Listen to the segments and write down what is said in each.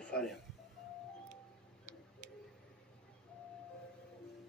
sbuffare?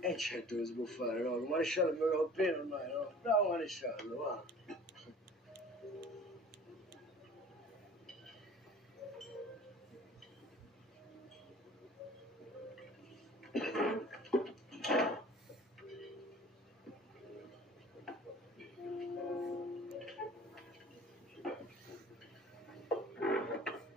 E certo che sbuffare, no? Il maresciallo me lo appena ormai, no? Bravo maresciallo, va.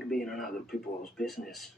Like being in other people's business.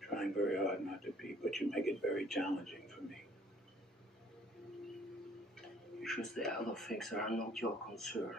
Trying very hard not to be, but you make it very challenging for me. You should stay out of things are not your concern.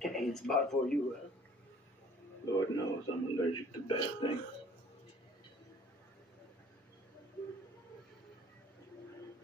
Hey, it's bad for you, huh? Lord knows I'm allergic to bad things.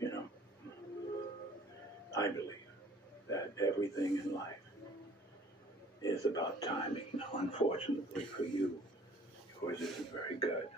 You know, I believe that everything in life is about timing. Now, unfortunately for you, yours isn't very good.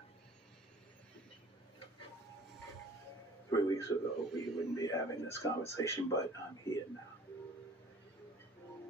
Three weeks ago, we wouldn't be having this conversation, but I'm here now.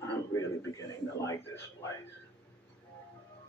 I'm really beginning to like this place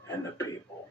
and the people.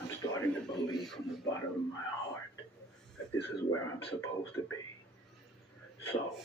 I'm starting to believe from the bottom of my heart that this is where I'm supposed to be. So,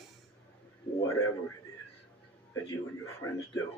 whatever that you and your friends do,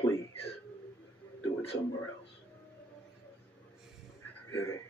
please do it somewhere else. Really?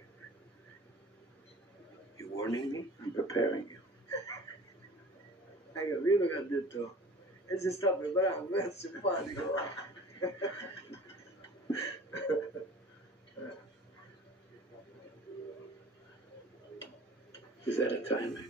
You warning me? I'm preparing you. Hai capito che ha detto? E si sta preparando, è simpatico. Is that a timing?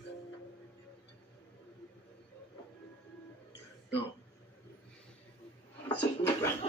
No. Right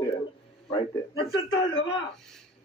there. Right there. Ma saltando, va!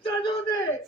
Saltate!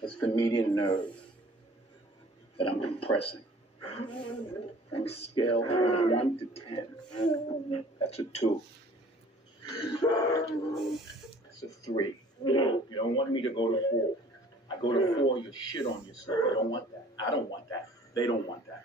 That's the median nerve that I'm compressing. From a scale from 1 to 10, that's a 2. That's a 3. You don't want me to go to 4. I go to hmm. 4, you shit on yourself. You don't want that. I don't want that. They don't want that.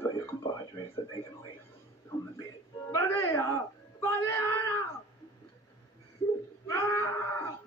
Tell your compadres that they can leave on the beat. Badea! Badea! Ah!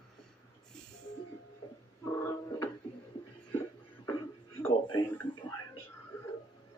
called pain compliance.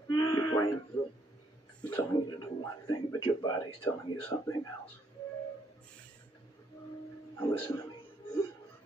Your brain is telling you to do one thing, but your body's telling you something else. Now listen to me.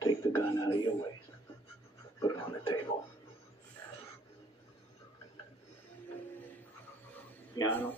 Take the gun out of your waist. Put it on the table. Piano.